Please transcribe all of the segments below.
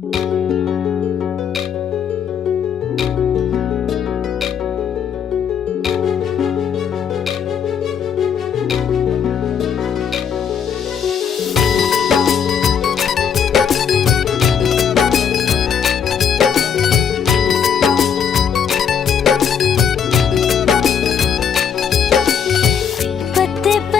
Música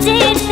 did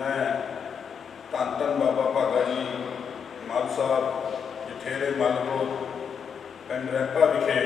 ਮੈਂ ਧੰਨ ਧੰਨ ਬਾਬਾ ਭਾਗਾ ਜੀ, ਮਾਲ ਸਾਹਿਬ, ਜਠੇਰੇ ਮਲਕੋ, ਪਿੰਡ ਰੈਪਾ ਵਿਖੇ,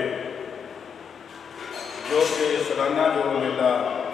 ਜੋ ਕਿ ਸਲਾਨਾ ਜੋ ਮੇਲਾ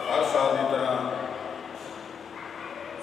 ਹਰ ਸਾਲ ਦੀ ਤਰ੍ਹਾਂ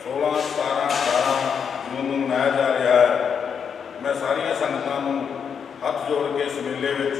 16 17 18 ਜੂਨ ਨੂੰ ਮਨਾਇਆ ਜਾ ਰਿਹਾ ਹੈ। ਮੈਂ ਸਾਰੀਆਂ ਸੰਗਤਾਂ ਨੂੰ ਹੱਥ ਜੋੜ ਕੇ ਇਸ ਮੇਲੇ ਵਿੱਚ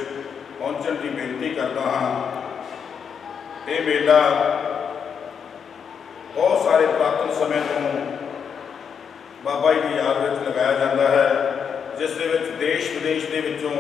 ਪਹੁੰਚਣ ਦੀ ਬੇਨਤੀ ਕਰਦਾ ਹਾਂ। ਇਹ ਮੇਲਾ ਬਹੁਤ ਸਾਰੇ ਪ੍ਰਾਤਨ ਸਮੇਂ ਤੋਂ ਬਾਬਾ ਜੀ ਦੀ ਯਾਦ ਵਿੱਚ ਲਗਾਇਆ ਜਾਂਦਾ ਹੈ, ਜਿਸ ਦੇ ਵਿੱਚ ਦੇਸ਼ ਵਿਦੇਸ਼ ਦੇ ਵਿੱਚੋਂ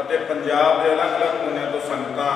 ਅਤੇ ਪੰਜਾਬ ਦੇ ਅਲੱਗ-ਅਲੱਗ ਕੋਨਿਆਂ ਤੋਂ ਸੰਗਤਾਂ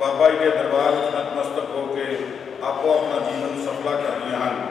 ਬਾਬਾ ਜੀ ਦੇ ਦਰਬਾਰ ਵਿੱਚ ਨਤਮਸਤਕ ਹੋ ਕੇ ਆਪੋ ਆਪਣਾ ਜੀਵਨ ਸਫਲਾ ਕਰਦੀਆਂ ਹਨ।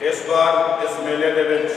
ਇਸ ਵਾਰ ਇਸ ਮੇਲੇ ਦੇ ਵਿੱਚ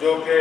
ਜੋ ਕਿ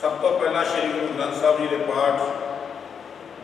ਸਭ ਤੋਂ ਪਹਿਲਾਂ ਸ੍ਰੀ ਗੁਰੂ ਗ੍ਰੰਥ ਸਾਹਿਬ ਜੀ ਦੇ ਪਾਠ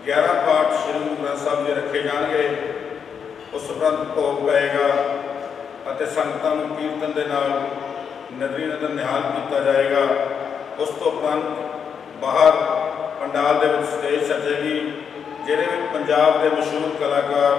11 ਪਾਠ ਸ੍ਰੀ ਗੁਰੂ ਗ੍ਰੰਥ ਸਾਹਿਬ ਦੇ ਰੱਖੇ ਜਾਣਗੇ ਉਸ ਉਪਰੰਤ ਭੋਗ ਪਏਗਾ ਅਤੇ ਸੰਗਤਾਂ ਨੂੰ ਕੀਰਤਨ ਦੇ ਨਾਲ ਨਦਰੀ ਨਦਰ ਨਿਹਾਲ ਕੀਤਾ ਜਾਏਗਾ। ਉਸ ਤੋਂ ਉਪਰੰਤ ਬਾਹਰ ਪੰਡਾਲ ਦੇ ਵਿੱਚ ਸਟੇਜ ਸਜੇਗੀ, ਜਿਹਦੇ ਵਿੱਚ ਪੰਜਾਬ ਦੇ ਮਸ਼ਹੂਰ ਕਲਾਕਾਰ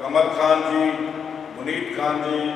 ਕਮਲ ਖਾਨ ਜੀ, ਮੁਨੀਤ ਖਾਨ ਜੀ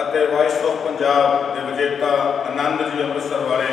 ਅਤੇ ਵਾਇਸ ਆਫ ਪੰਜਾਬ ਦੇ ਵਿਜੇਤਾ ਆਨੰਦ ਜੀ ਅੰਮ੍ਰਿਤਸਰ ਵਾਲੇ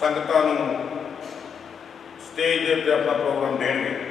ਸੰਗਤਾਂ ਨੂੰ ਸਟੇਜ ਦੇ ਉੱਤੇ ਆਪਣਾ ਪ੍ਰੋਗਰਾਮ ਦੇਣਗੇ।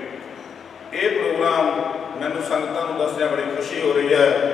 ਇਹ ਪ੍ਰੋਗਰਾਮ ਮੈਨੂੰ ਸੰਗਤਾਂ ਨੂੰ ਦੱਸਿਆ ਬੜੀ ਖੁਸ਼ੀ ਹੋ ਰਹੀ ਹੈ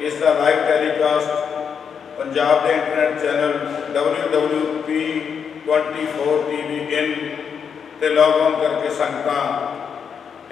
ਇਸ ਦਾ ਲਾਈਵ ਟੈਲੀਕਾਸਟ ਪੰਜਾਬ ਦੇ ਇੰਟਰਨੈਟ ਚੈਨਲ www.p24tvn ਤੇ ਲੌਗਇਨ ਕਰਕੇ ਸੰਗਤਾਂ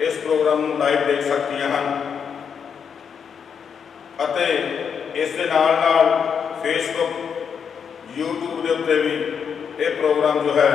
ਇਸ ਪ੍ਰੋਗਰਾਮ ਨੂੰ ਲਾਈਵ ਦੇਖ ਸਕਦੀਆਂ ਹਨ। ਅਤੇ ਇਸ ਦੇ ਨਾਲ ਨਾਲ ਫੇਸਬੁੱਕ YouTube ਦੇ ਉੱਤੇ ਵੀ ਇਹ ਪ੍ਰੋਗਰਾਮ ਜੋ ਹੈ,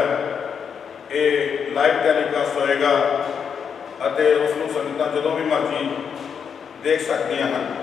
ਇਹ ਲਾਈਵ ਟੈਲੀਕਾਸਟ ਹੋਏਗਾ। ਅਤੇ ਉਸ ਨੂੰ ਸੰਗਤਾਂ ਜਦੋਂ ਵੀ ਮਰਜ਼ੀ ਦੇਖ ਸਕਦੀਆਂ ਹਨ।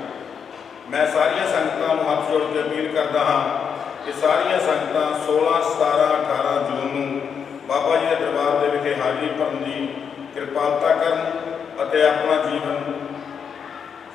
ਮੈਂ ਸਾਰੀਆਂ ਸੰਗਤਾਂ ਨੂੰ ਹੱਥ ਜੋੜ ਕੇ ਅਪੀਲ ਕਰਦਾ ਹਾਂ ਕਿ ਸਾਰੀਆਂ ਸੰਗਤਾਂ 16 17 18 ਜੂਨ ਨੂੰ ਬਾਬਾ ਜੀ ਦੇ ਦਰਬਾਰ ਦੇ ਵਿਖੇ ਹਾਜ਼ਰੀ ਭਰਨ ਦੀ ਕਿਰਪਾਲਤਾ ਕਰਨ ਅਤੇ ਆਪਣਾ ਜੀਵਨ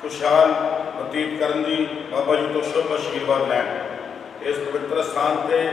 ਖੁਸ਼ਹਾਲ ਬਤੀਤ ਕਰਨ ਦੀ ਬਾਬਾ ਜੀ ਤੋਂ ਸ਼ੁਭ ਆਸ਼ੀਰਵਾਦ ਲੈਣ। ਇਸ ਪਵਿੱਤਰ ਸਥਾਨ ਤੇ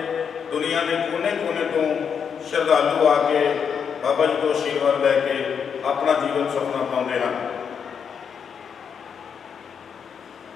ਦੁਨੀਆ ਦੇ ਕੋਨੇ-ਕੋਨੇ ਤੋਂ ਸ਼ਰਧਾਲੂ ਆ ਕੇ ਬਾਬਾ ਜੀ ਤੋਂ ਆਸ਼ੀਰਵਾਦ ਲੈ ਕੇ ਆਪਣਾ ਜੀਵਨ ਸਫਲਾ ਪਾਉਂਦੇ ਹਨ।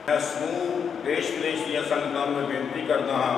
ਮੈਂ ਸਮੂਹ, ਦੇਸ਼, ਵਿਦੇਸ਼ ਦੀਆਂ ਸੰਗਤਾਂ ਨੂੰ ਇਹ ਬੇਨਤੀ ਕਰਦਾ ਹਾਂ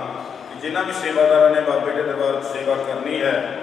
ਕਿ ਜਿਨ੍ਹਾਂ ਵੀ ਸੇਵਾਦਾਰਾਂ ਨੇ ਬਾਬੇ ਦੇ ਦਰਬਾਰ 'ਚ ਸੇਵਾ ਕਰਨੀ ਹੈ,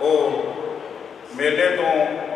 ਉਹ ਮੇਲੇ ਤੋਂ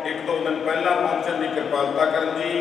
ਇੱਕ ਦੋ ਦਿਨ ਪਹਿਲਾਂ ਪਹੁੰਚਣ ਦੀ ਕਿਰਪਾਲਤਾ ਕਰਨ ਜੀ।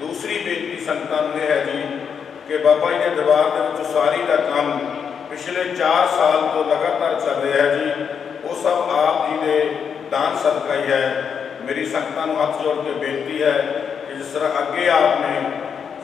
ਦੂਸਰੀ ਬੇਨਤੀ ਸੰਗਤਾਂ ਨੂੰ ਇਹ ਹੈ ਜੀ ਕਿ ਬਾਬਾ ਜੀ ਦੇ ਦਰਬਾਰ ਦੇ ਵਿੱਚ ਉਸਾਰੀ ਦਾ ਕੰਮ ਪਿਛਲੇ 4 ਸਾਲ ਤੋਂ ਲਗਾਤਾਰ ਚੱਲ ਰਿਹਾ ਹੈ ਜੀ। ਉਹ ਸਭ ਆਪ ਜੀ ਦੇ ਦਾਨ ਸਦਕਾ ਹੀ ਹੈ। ਮੇਰੀ ਸੰਗਤਾਂ ਨੂੰ ਹੱਥ ਜੋੜ ਕੇ ਬੇਨਤੀ ਹੈ ਕਿ ਜਿਸ ਤਰ੍ਹਾਂ ਅੱਗੇ ਆਪ ਨੇ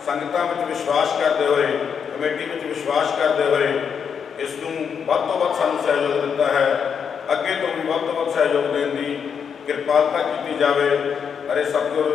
ਸੰਗਤਾਂ ਵਿੱਚ ਵਿਸ਼ਵਾਸ ਕਰਦੇ ਹੋਏ, ਕਮੇਟੀ ਵਿੱਚ ਵਿਸ਼ਵਾਸ ਕਰਦੇ ਹੋਏ, ਇਸ ਨੂੰ ਵੱਧ ਤੋਂ ਵੱਧ ਸਾਨੂੰ ਸਹਿਯੋਗ ਦਿੱਤਾ ਹੈ। ਅੱਗੇ ਤੋਂ ਵੀ ਵੱਧ ਤੋਂ ਵੱਧ ਸਹਿਯੋਗ ਦੇਣ ਦੀ ਕਿਰਪਾਲਤਾ ਕੀਤੀ ਜਾਵੇ ਅਰੇ ਸਤਿਗੁਰ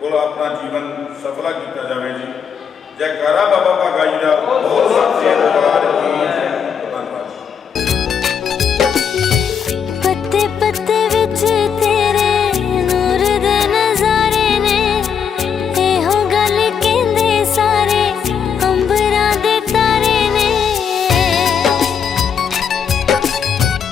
ਕੋਲ ਆਪਣਾ ਜੀਵਨ ਸਫਲਾ ਕੀਤਾ ਜਾਵੇ ਜੀ। ਜੈਕਾਰਾ ਬਾਬਾ ਭਾਗਾਈ ਦਾ ਬਹੁਤ ਸਤਿ ਸ੍ਰੀ ਅਕਾਲ